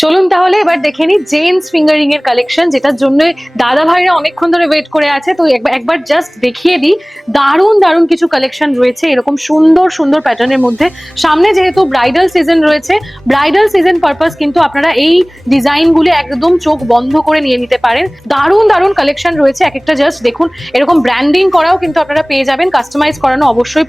চলুন তাহলে এবার দেখে নিই জেন্টস ফিঙ্গারিং এর কালেকশন যেটার জন্য দাদা ভাইরা অনেকক্ষণ ধরে ওয়েট করে আছে। তো একবার জাস্ট দেখিয়ে দিই। দারুণ দারুণ কিছু কালেকশন রয়েছে এরকম সুন্দর সুন্দর প্যাটার্নের মধ্যে। সামনে যেহেতু ব্রাইডাল সিজন রয়েছে ব্রাইডাল সিজন পারপাস কিন্তু আপনারা এই ডিজাইনগুলো একদম চোখ বন্ধ করে নিয়ে নিতে পারেন। দারুণ দারুণ কালেকশন রয়েছে। এক একটা জাস্ট দেখুন, এরকম ব্র্যান্ডিং করাও কিন্তু আপনারা পেয়ে যাবেন। কাস্টমাইজ করানো অবশ্যই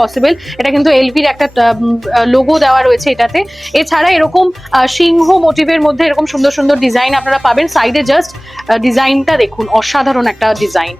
পসিবল এটা কিন্তু এলভির একটা লোগো দেওয়া রয়েছে এটাতে। এছাড়া এরকম সিংহ মোটিভের মধ্যে এরকম সুন্দর সুন্দর ডিজাইন আপনারা পাবেন। সাইডে জাস্ট ডিজাইনটা দেখুন, অসাধারণ একটা ডিজাইন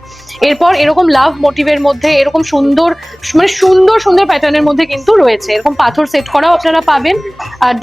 এরপর এরকম লাভ মোটিভের মধ্যে এরকম সুন্দর মানে সুন্দর সুন্দর প্যাটার্নের মধ্যে কিন্তু রয়েছে। এরকম পাথর সেট করাও আপনারা পাবেন।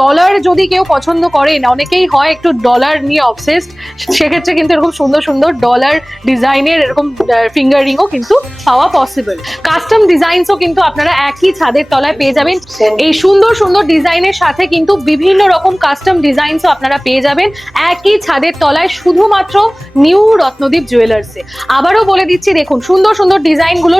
ডলার যদি কেউ পছন্দ করেন অনেকেই হয় একটু ডলার নিয়ে অবসেসড সেক্ষেত্রে কিন্তু এরকম সুন্দর সুন্দর ডলার ডিজাইনের এরকম ফিঙ্গার রিংও কিন্তু পাওয়া পসিবল কাস্টম ডিজাইনসও কিন্তু আপনারা একই ছাদের তলায় পেয়ে যাবেন। এই সুন্দর সুন্দর ডিজাইনের সাথে কিন্তু বিভিন্ন রকম কাস্টম ডিজাইনসও আপনারা পেয়ে যাবেন। একই ছাদের তলায় শুধুমাত্র নিউ রত্নদীপ জুয়েলার্সে আবারও বলে দিচ্ছি দেখুন সুন্দর সুন্দর ডিজাইনগুলো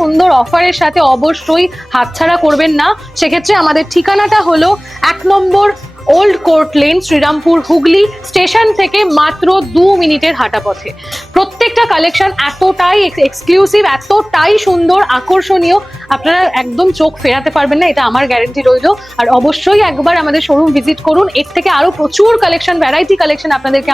সুন্দর অফারের সাথে অবশ্যই হাতছাড়া করবেন না। সেক্ষেত্রে আমাদের ঠিকানাটা হলো এক নম্বর নম্বর old court lane, Serampore Hooghly station থেকে মাত্র দু মিনিটের হাঁটা পথে প্রত্যেকটা কালেকশন এতটাই এক্সক্লুসিভ এতটাই সুন্দর, আকর্ষণীয়। আপনারা একদম চোখ ফেরাতে পারবেন না, এটা আমার গ্যারেন্টি রইল। আর অবশ্যই একবার আমাদের শোরুম ভিজিট করুন। এর থেকে আরও প্রচুর কালেকশন ভ্যারাইটি কালেকশন আপনাদেরকে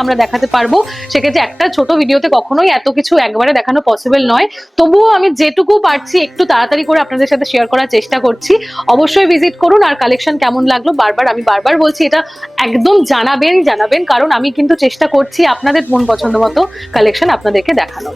আমরা দেখাতে পারব। সেক্ষেত্রে একটা ছোট ভিডিওতে কখনোই এত কিছু একবারে দেখানো পসিবল নয়। তবুও আমি যেটুকু পারছি, একটু তাড়াতাড়ি করে আপনাদের সাথে শেয়ার করার চেষ্টা করছি। অবশ্যই ভিজিট করুন, আর কালেকশন কেমন লাগল, বারবার আমি বারবার বলছি এটা একদম জানাবেন জানাবেন। কারণ আমি কিন্তু চেষ্টা করছি আপনাদের মন পছন্দ মতো কালেকশন আপনাদেরকে দেখানো